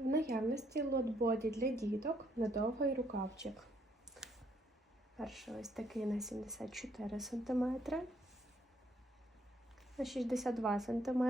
В наявності лот-боді для діток на довгий рукавчик. Перший ось такий на 74 см, на 62 см,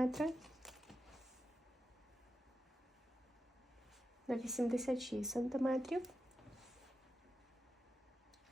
на 86 см,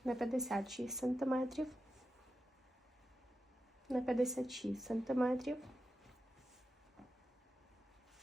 на 56 см, на 56 см,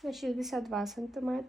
на 62 см,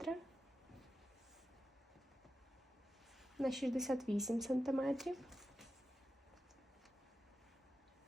на 68 см,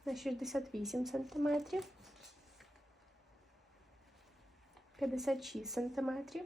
на 68 см, 56 см,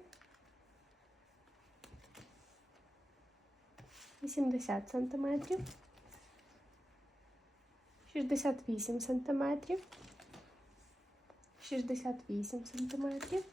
80 см, 68 см, 68 см,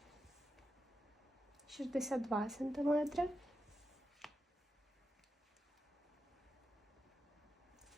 62 см,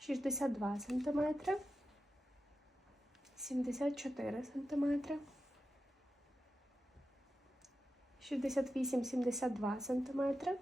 62 см, 74 см, 68-72 см,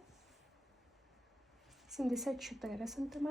74 см,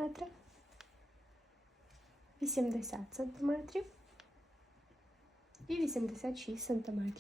80 см і 86 см.